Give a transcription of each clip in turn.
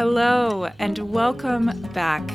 Hello, and welcome back.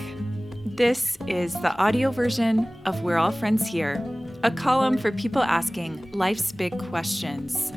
This is the audio version of We're All Friends Here, a column for people asking life's big questions.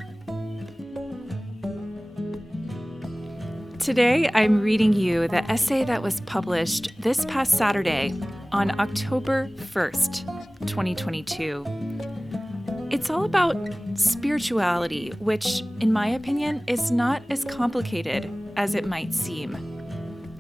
Today, I'm reading you the essay that was published this past Saturday on October 1st, 2022. It's all about spirituality, which, in my opinion, is not as complicated as it might seem.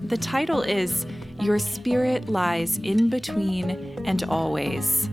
The title is Your Spirit Lies in Between and Always.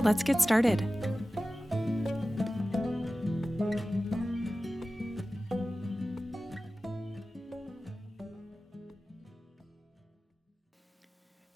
Let's get started.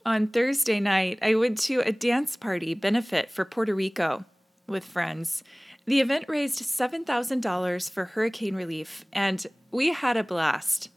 On Thursday night, I went to a dance party benefit for Puerto Rico with friends. The event raised $7,000 for hurricane relief, and we had a blast.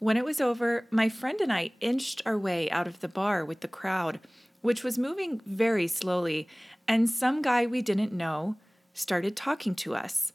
When it was over, my friend and I inched our way out of the bar with the crowd, which was moving very slowly, and some guy we didn't know started talking to us.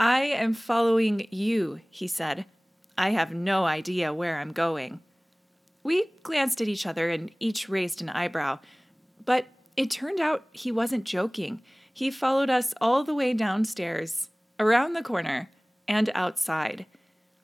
I am following you, he said. I have no idea where I'm going. We glanced at each other and each raised an eyebrow, but it turned out he wasn't joking. He followed us all the way downstairs, around the corner, and outside.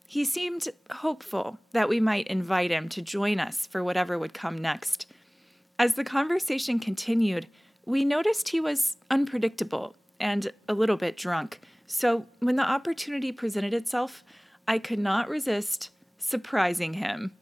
He seemed hopeful that we might invite him to join us for whatever would come next. As the conversation continued, we noticed he was unpredictable and a little bit drunk. So when the opportunity presented itself, I could not resist surprising him.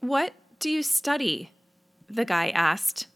What do you study? The guy asked.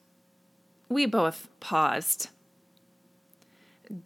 We both paused.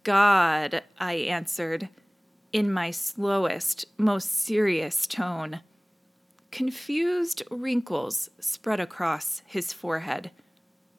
God, I answered, in my slowest, most serious tone. Confused wrinkles spread across his forehead.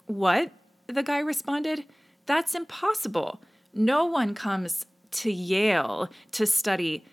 What? The guy responded. That's impossible. No one comes to Yale to study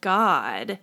God.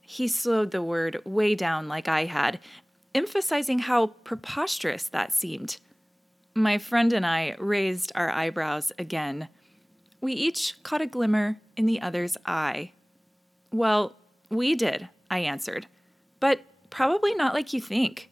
He slowed the word way down like I had, emphasizing how preposterous that seemed. My friend and I raised our eyebrows again. We each caught a glimmer in the other's eye. Well, we did, I answered, but probably not like you think.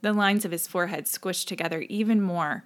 The lines of his forehead squished together even more.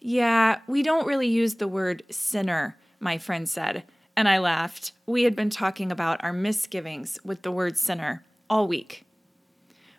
Yeah, we don't really use the word sinner, my friend said, and I laughed. We had been talking about our misgivings with the word sinner all week.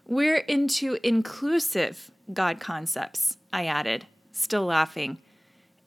We're into inclusive God concepts, I added, still laughing.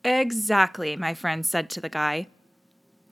Exactly, my friend said to the guy.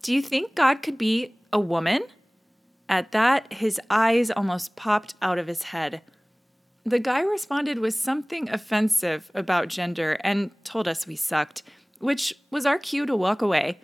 Do you think God could be a woman? At that, his eyes almost popped out of his head. The guy responded with something offensive about gender and told us we sucked, which was our cue to walk away.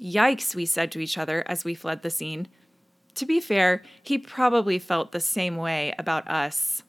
Yikes, we said to each other as we fled the scene. To be fair, he probably felt the same way about us.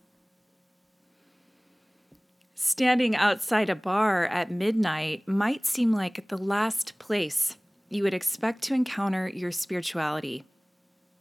Standing outside a bar at midnight might seem like the last place you would expect to encounter your spirituality.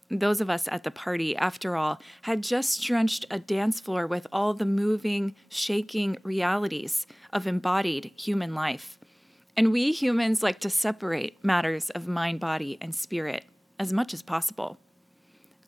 Those of us at the party, after all, had just drenched a dance floor with all the moving, shaking realities of embodied human life. And we humans like to separate matters of mind, body, and spirit as much as possible.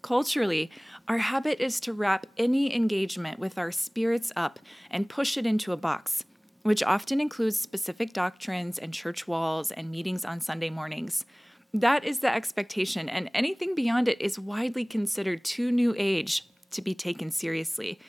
Culturally, our habit is to wrap any engagement with our spirits up and push it into a box, which often includes specific doctrines and church walls and meetings on Sunday mornings. That is the expectation, and anything beyond it is widely considered too new age to be taken seriously.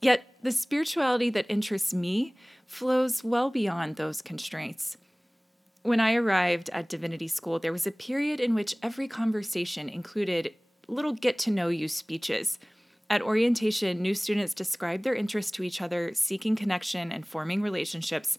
Yet, the spirituality that interests me flows well beyond those constraints. When I arrived at divinity school, there was a period in which every conversation included little get to know you speeches. At orientation, new students describe their interest to each other, seeking connection and forming relationships.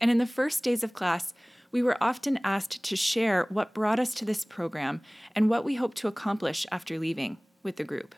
And in the first days of class, we were often asked to share what brought us to this program and what we hope to accomplish after leaving with the group.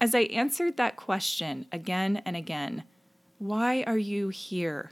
As I answered that question again and again, why are you here?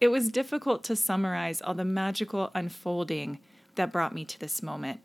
It was difficult to summarize all the magical unfolding that brought me to this moment.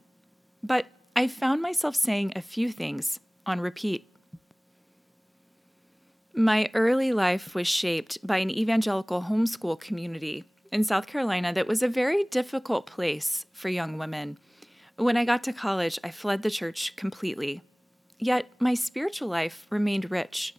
But I found myself saying a few things on repeat. My early life was shaped by an evangelical homeschool community in South Carolina that was a very difficult place for young women. When I got to college, I fled the church completely. yet my spiritual life remained rich.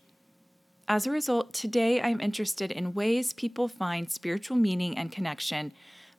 As a result, today I'm interested in ways people find spiritual meaning and connection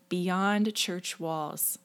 beyond church walls.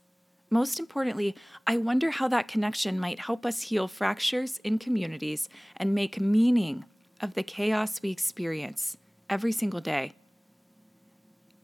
Most importantly, I wonder how that connection might help us heal fractures in communities and make meaning of the chaos we experience every single day.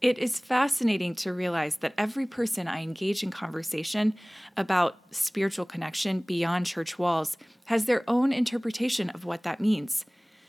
It is fascinating to realize that every person I engage in conversation about spiritual connection beyond church walls has their own interpretation of what that means.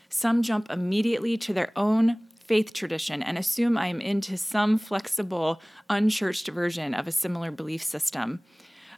Some jump immediately to their own faith tradition and assume I am into some flexible, unchurched version of a similar belief system.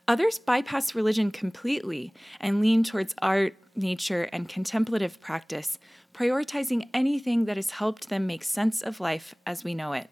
Others bypass religion completely and lean towards art, nature, and contemplative practice, prioritizing anything that has helped them make sense of life as we know it.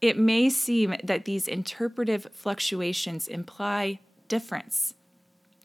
It may seem that these interpretive fluctuations imply difference.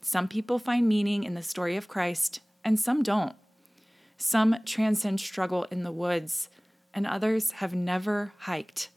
Some people find meaning in the story of Christ, and some don't. Some transcend struggle in the woods, and others have never hiked.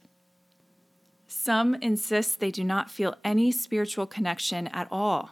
Some insist they do not feel any spiritual connection at all.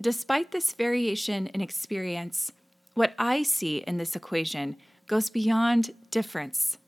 Despite this variation in experience, what I see in this equation goes beyond difference.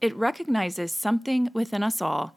It recognizes something within us all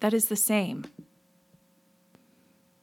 that is the same.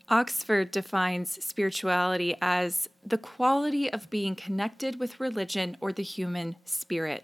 Oxford defines spirituality as the quality of being connected with religion or the human spirit.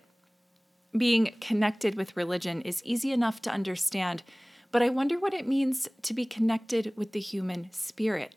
Being connected with religion is easy enough to understand, but I wonder what it means to be connected with the human spirit.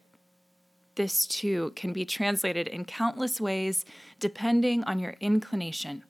This too can be translated in countless ways depending on your inclination.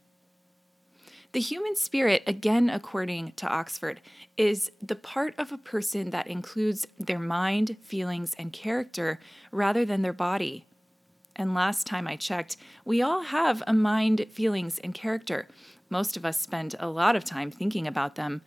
The human spirit, again according to Oxford, is the part of a person that includes their mind, feelings, and character rather than their body. And last time I checked, we all have a mind, feelings, and character. Most of us spend a lot of time thinking about them.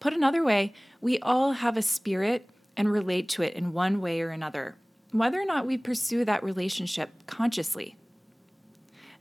Put another way, we all have a spirit and relate to it in one way or another, whether or not we pursue that relationship consciously.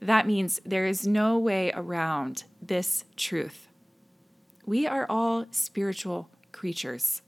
That means there is no way around this truth. We are all spiritual creatures.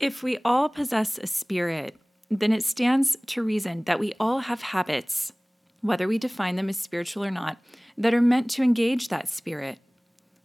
If we all possess a spirit, then it stands to reason that we all have habits, whether we define them as spiritual or not, that are meant to engage that spirit.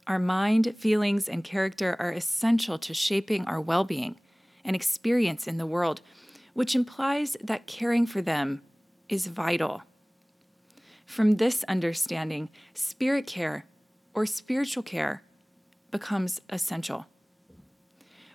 Our mind, feelings, and character are essential to shaping our well being and experience in the world, which implies that caring for them is vital. From this understanding, spirit care or spiritual care becomes essential.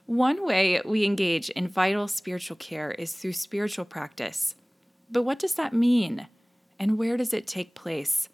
One way we engage in vital spiritual care is through spiritual practice. But what does that mean? And where does it take place?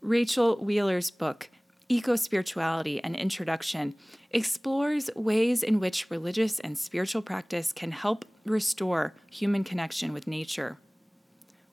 Rachel Wheeler's book, Eco Spirituality An Introduction, explores ways in which religious and spiritual practice can help restore human connection with nature.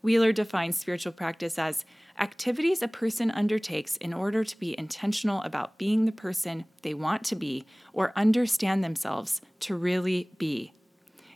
Wheeler defines spiritual practice as activities a person undertakes in order to be intentional about being the person they want to be or understand themselves to really be.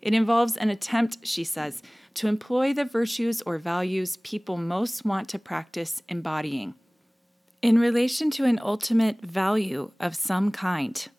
It involves an attempt, she says, to employ the virtues or values people most want to practice embodying in relation to an ultimate value of some kind.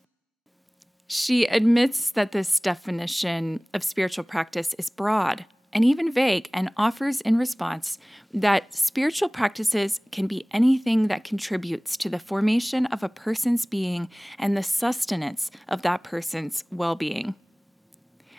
She admits that this definition of spiritual practice is broad and even vague, and offers in response that spiritual practices can be anything that contributes to the formation of a person's being and the sustenance of that person's well being.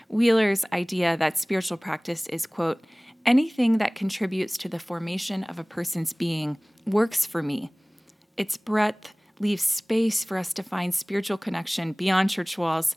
Wheeler's idea that spiritual practice is, quote, anything that contributes to the formation of a person's being works for me. Its breadth leaves space for us to find spiritual connection beyond church walls,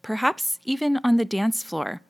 perhaps even on the dance floor.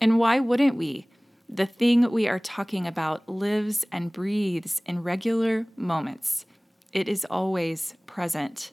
And why wouldn't we? The thing we are talking about lives and breathes in regular moments. It is always present.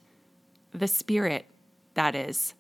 The spirit, that is.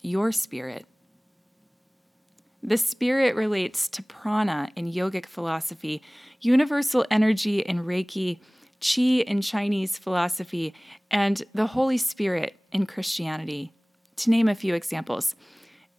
Your spirit. The spirit relates to prana in yogic philosophy, universal energy in Reiki, chi in Chinese philosophy, and the Holy Spirit in Christianity, to name a few examples.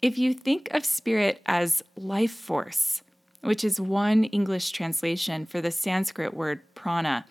If you think of spirit as life force, which is one English translation for the Sanskrit word prana,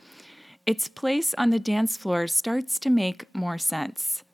its place on the dance floor starts to make more sense.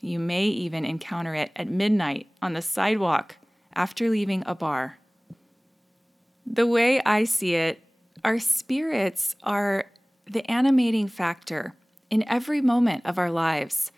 You may even encounter it at midnight on the sidewalk after leaving a bar. The way I see it, our spirits are the animating factor in every moment of our lives,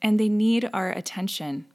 and they need our attention.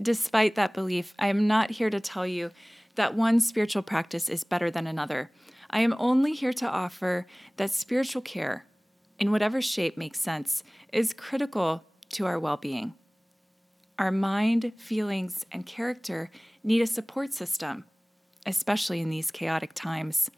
Despite that belief, I am not here to tell you that one spiritual practice is better than another. I am only here to offer that spiritual care, in whatever shape makes sense, is critical to our well being. Our mind, feelings, and character need a support system, especially in these chaotic times.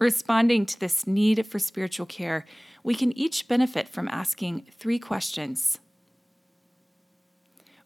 Responding to this need for spiritual care, we can each benefit from asking three questions.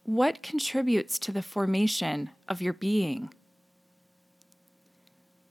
What contributes to the formation of your being?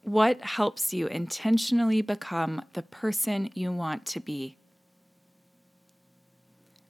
What helps you intentionally become the person you want to be?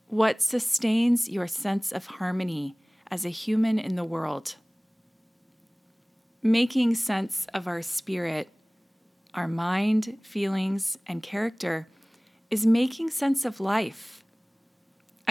What sustains your sense of harmony as a human in the world? Making sense of our spirit, our mind, feelings, and character is making sense of life.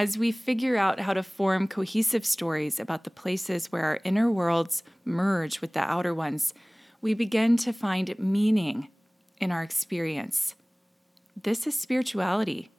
As we figure out how to form cohesive stories about the places where our inner worlds merge with the outer ones, we begin to find meaning in our experience. This is spirituality.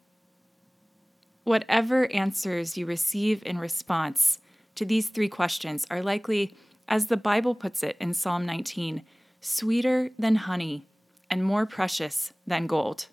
Whatever answers you receive in response to these three questions are likely, as the Bible puts it in Psalm 19, sweeter than honey and more precious than gold.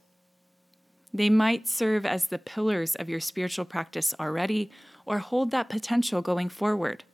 They might serve as the pillars of your spiritual practice already or hold that potential going forward.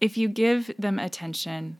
If you give them attention,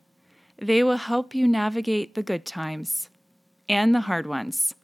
they will help you navigate the good times and the hard ones.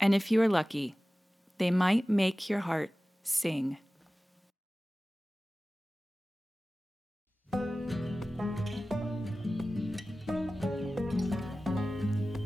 And if you are lucky, they might make your heart sing.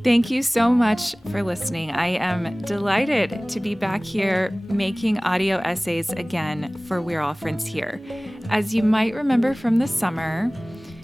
Thank you so much for listening. I am delighted to be back here making audio essays again for We're All Friends Here. As you might remember from the summer,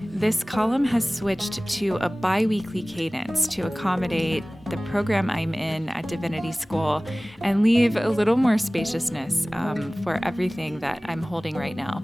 this column has switched to a bi weekly cadence to accommodate the program I'm in at Divinity School and leave a little more spaciousness um, for everything that I'm holding right now.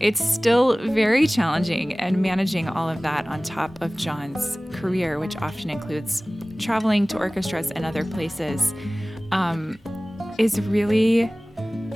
It's still very challenging and managing all of that on top of John's career, which often includes traveling to orchestras and other places, um, is really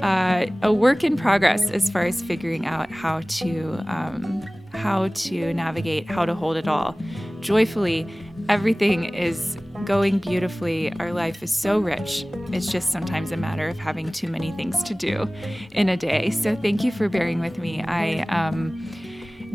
uh, a work in progress as far as figuring out how to um, how to navigate, how to hold it all. Joyfully, everything is going beautifully. Our life is so rich. It's just sometimes a matter of having too many things to do in a day. So, thank you for bearing with me. I um,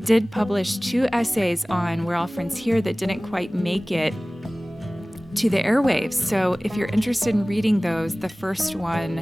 did publish two essays on We're All Friends Here that didn't quite make it to the airwaves. So, if you're interested in reading those, the first one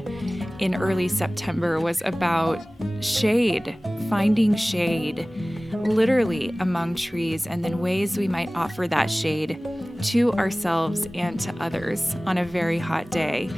in early September was about shade, finding shade literally among trees, and then ways we might offer that shade to ourselves and to others on a very hot day.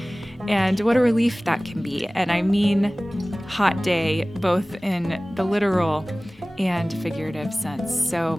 And what a relief that can be. And I mean hot day, both in the literal and figurative sense. So,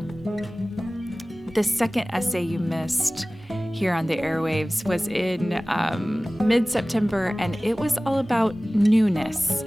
the second essay you missed here on the airwaves was in um, mid September, and it was all about newness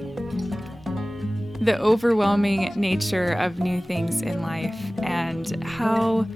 the overwhelming nature of new things in life and how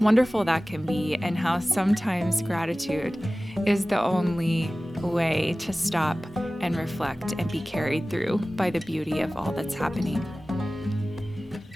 wonderful that can be, and how sometimes gratitude is the only way to stop and reflect and be carried through by the beauty of all that's happening.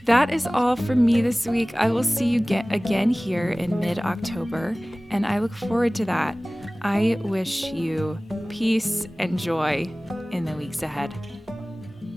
That is all from me this week. I will see you get again here in mid October, and I look forward to that. I wish you peace and joy in the weeks ahead.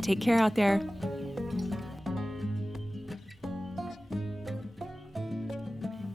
Take care out there.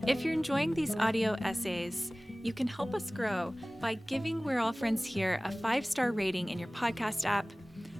If you're enjoying these audio essays, you can help us grow by giving We're All Friends Here a five star rating in your podcast app,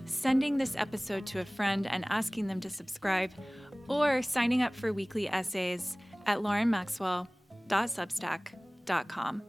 sending this episode to a friend and asking them to subscribe, or signing up for weekly essays at laurenmaxwell.substack.com.